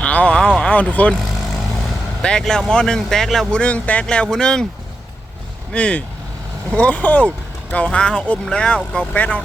เอาเอาเอาทุกคน แตกแล้วหมอหนึ่งแตกแล้วผู้หนึ่งแตกแล้วผู้หนึ่งนี่โอ้โหเก่าหาเขาอมแล้วเก่าแปดเอา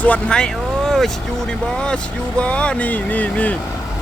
ส่วนให้โอ้ชิอยูนี่บอสชิอยูบอนี่นี่นี่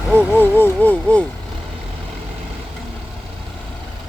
โอ้โอ้โอ้โอ้โอ้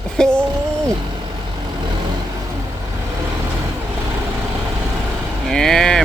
โอ้โหแหม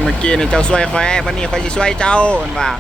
เมื่อกี้เนี่ยเจ้าช่วยแคววันนี้คอยจะช่วยเจ้าอันว่า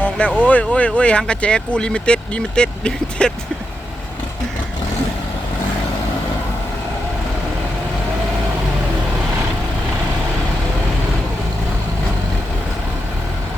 ออกแล้ว โอ้ยโอ้ยโอ้ยหางกระแจกูลิมิเต็ดลิมิเต็ดลิมิเต็ด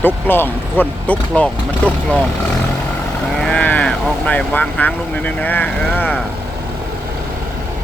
ตุกลองทุกคนตุกลองมันตุกลองอ่าออกได้วางหางลุงนิดนึงนะเออ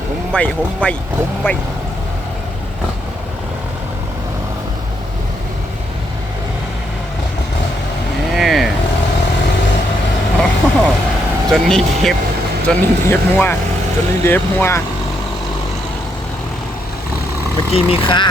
ผมไว้ผมไว้ผมไว้ นี่โอ้โห จนนี่เทปจนนี่เทปมัวจนนี่เดฟมัวเมื่อกี้มีค่า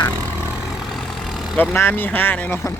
รอบหน้ามีห้าแน่นอน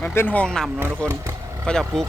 มันเป็นห้องนำเนาะทุกคนเขาจะปลุก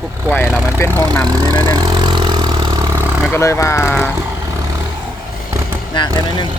ปลุกกล้วยแล้วมันเป็นห้องนำอยู่นี่นะเนี่ยมันก็เลยว่าอยากได้นิดนึง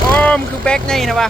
โอ้มันคือแบกไงนะวะ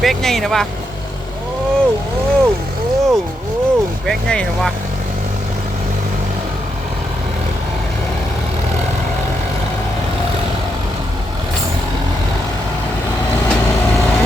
แบกไงนะวะโอ้โอ้โอ้โอ้แบกไงเหรอวะ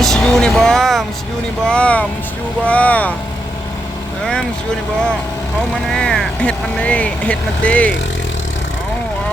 งชิวนี่บ่มึงชิวนี่บ่มึงชิวบ่เอ้ยมึงชิวนี่บ่เอามาแน่เฮ็ดมันดิเฮ็ดมันดิเอาเอา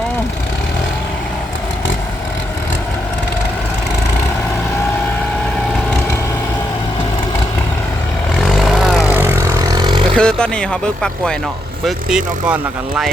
ก็คือตอนนี้เขาเบิกปลักกล้วยเนาะเบิกตีนเอาก่อนแล้วก็ไล่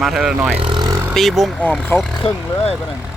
มาเท่าหน่อย ตีวงอ้อมเขาครึ่งเลยปะนั่น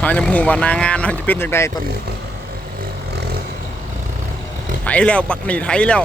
เขาจะมูว่านางานเขาจะเป็นยังไงตอนนี้ไถแล้วบักนี่ไถแล้ว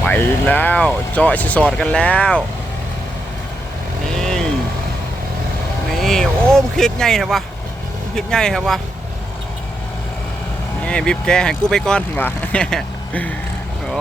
ไปแล้วเจาะสิสอดกันแล้วนี่นี่โอ้เข็ดใหญ่เหรอวะ เข็ดใหญ่เหรอวะนี่บีบแกให้กูไปก่อนวะโอ้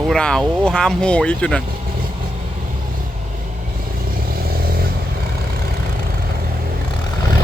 หูหนาวห้ามหูอีกจุดนั้น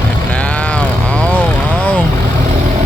เห็นแล้วเอาเอา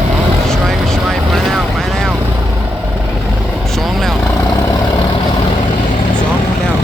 เอาช่วยวยไปแล้วไปแล้วสองแล้วสองแล้ว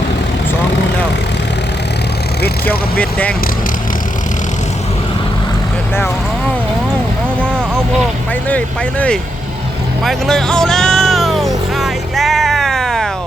สองแล้วบ็ดเขียวกับเบ็ดแดง แล้วเอาเอามาเอามาไปเลยไปเลย ไปกันเลยเอาแล้วขาอีกแล้ว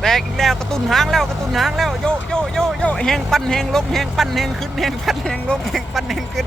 แตกอีกแล้วกระตุนหางแล้วกระตุนหางแล้วโยโยโยโยแหงปั้นแหงลงแหงปั้นแหงขึ้นแหงปั้นแหงลงแหงปั้นแหงขึ้น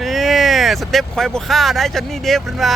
นี่สเต็ปควายบุค่าได้จนนี่เดฟเป็นมา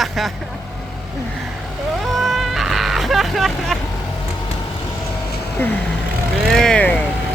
นี่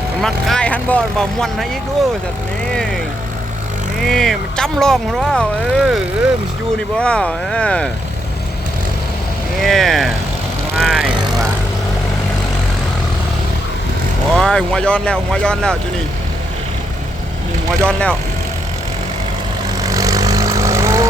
มันมาคายฮันบอลบ่มวนให้อีกด้วยสัตว์นี่ นี่มันจำลองมันว่าเออเออมันอยู่นี่บ่เออนี่ไม่ว่ะโอ้ยหัวย้อนแล้วหัวย้อนแล้วจุนี่นี่หัวย้อนแล้วโอ้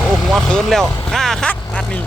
โอ้หัวเขินแล้วข้าคักตัดนี่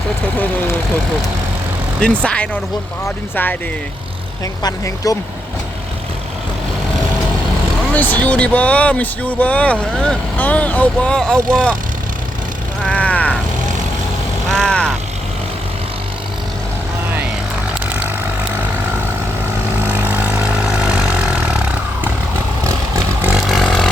โทษโทษโทษโทษโทษโทษดินทรายนอนทุกคนอ๋อดินทรายดิ แห่งปั่นแห่งจมอ๋อมิสยูดิบ่มิสยูบ่เออเอาเอาบ่เอาบ่อ่าอ่าม่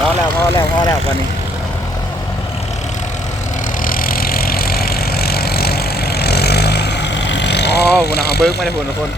พอแล้วพอแล้วพอแล้ววันนี้อ๋อวันน่ะเบิกไมาได้ผลทุกคน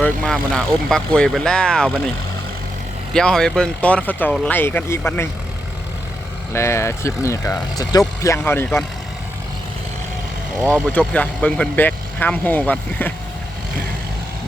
เบิกมาวันนะอมปลากวยไปแล้วบันนี้ เดี๋ยวเอาไปเบิ่งตอนเขาจะไล่กันอีกบันหนึ่งและคลิปนี้ก็จะจบเพียงเท่านี้ก่อนอ๋อบ่จบจ้ะเบิ่งเพิ่นแบกห้ามโหก่อน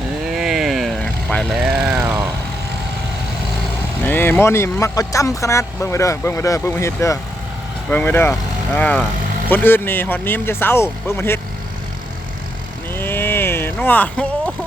นี่ไปแล้วนี่นี่หมอนี่มักเอาจำขนาดเบิ่งไปเด้อเบิ่งไปเด้อเบิ่งมันเฮ็ดเด้อเบิ่งไปเด้ออ่าคนอื่นนี่ฮอดนี้มันจะเศร้าเบิ่งมันเฮ็ดนี่นัวโอ้โห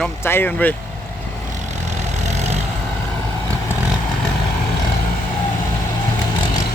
ยอมใจมันเว้ย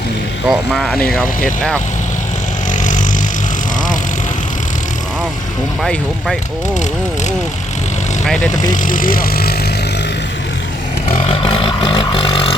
นี่เกาะมาอันนี้ครับเฮ็ดแล้วเอาเอาหุ่มไปหุ่มไปโอ้โอ้โอ้ใครได้ตะปีกอยู่ดีเนาะ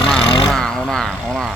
เอาหน้าเอาหน้าเอาหน้าเอาหน้า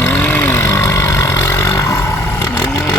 นี่นี่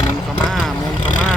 หมุนเข้ามาหมุนเข้ามา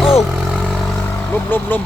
โอ้ลุมลุมลุม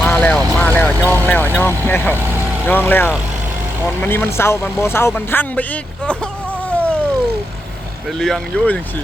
มาแล้วมาแล้ว ย่องแล้วย่องแล้วย่องแล้วมันมันนี่มันเศร้ามันโบเศร้ามันทั้งไปอีกโอ้ได้เลียงยู่จังสิ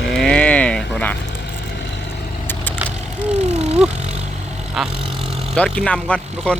นี่คนน่ะอะจอดกินน้ำก่อนทุกคน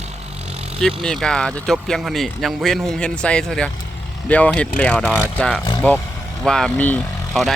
คลิปนี้ก็จะจบเพียงเท่านี้ ยังเห็นหุงเห็นไส้ซะเดียวเดี๋ยวเห็ดแล้วเดี๋ยวจะบอกว่ามีเท่าใด